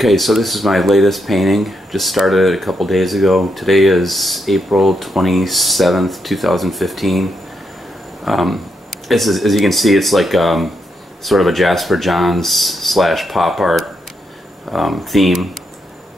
Okay, so this is my latest painting. Just started a couple days ago. Today is April 27th, 2015. Um, this is, as you can see, it's like um, sort of a Jasper Johns slash pop art um, theme.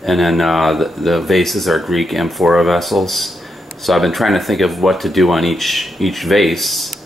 And then uh, the, the vases are Greek amphora vessels. So I've been trying to think of what to do on each each vase.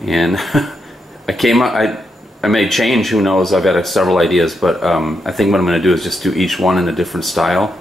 And I came up, I, I may change, who knows, I've got several ideas, but um, I think what I'm going to do is just do each one in a different style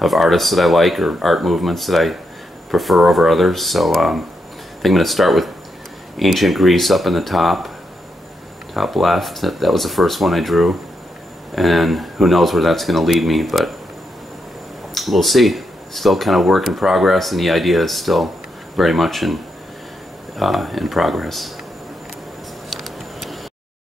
of artists that I like or art movements that I prefer over others. So um, I think I'm going to start with ancient Greece up in the top, top left. That, that was the first one I drew. And who knows where that's going to lead me, but we'll see. Still kind of work in progress, and the idea is still very much in, uh, in progress.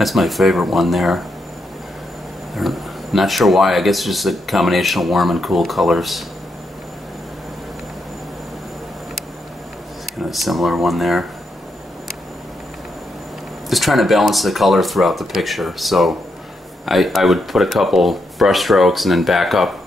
That's my favorite one there. They're not sure why, I guess it's just a combination of warm and cool colors. It's kind of a similar one there. Just trying to balance the color throughout the picture. So I, I would put a couple brush strokes and then back up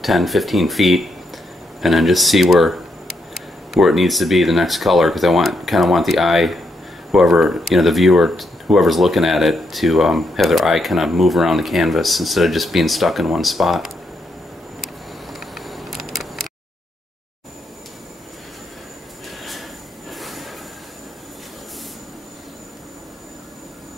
10, 15 feet and then just see where where it needs to be the next color because I want kind of want the eye whoever you know the viewer whoever's looking at it to um, have their eye kind of move around the canvas instead of just being stuck in one spot.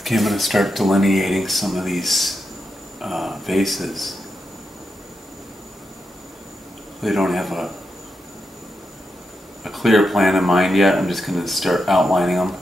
Okay, I'm going to start delineating some of these uh, vases. They don't have a a clear plan in mind yet. I'm just going to start outlining them.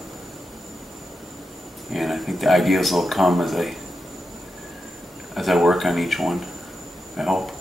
And I think the ideas will come as I as I work on each one. I hope.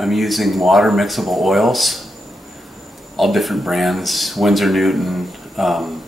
I'm using water mixable oils, all different brands, Winsor Newton, um,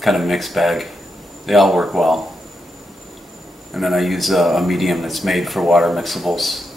kind of mixed bag. They all work well. And then I use a, a medium that's made for water mixables.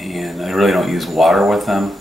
And I really don't use water with them.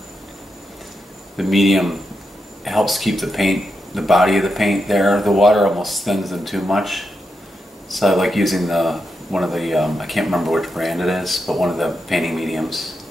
The medium helps keep the paint, the body of the paint there. The water almost thins them too much. So I like using the one of the, um, I can't remember which brand it is, but one of the painting mediums.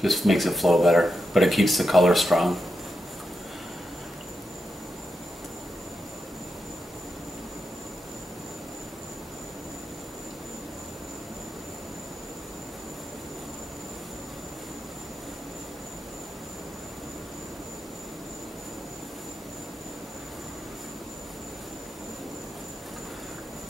Just makes it flow better, but it keeps the color strong.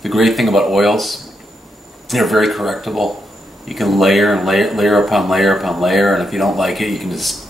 The great thing about oils they're very correctable. You can layer and layer, layer upon layer upon layer, and if you don't like it, you can just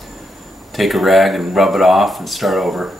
take a rag and rub it off and start over.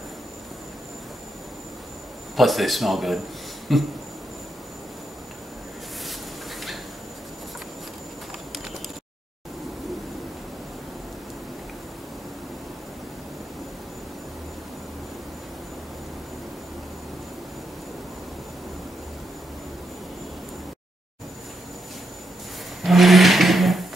Plus, they smell good.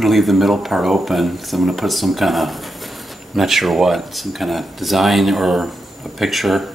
I'm to leave the middle part open, so I'm to put some kind of I'm not sure what, some kind of design or a picture.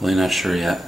Really not sure yet.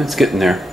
It's getting there.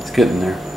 It's getting there.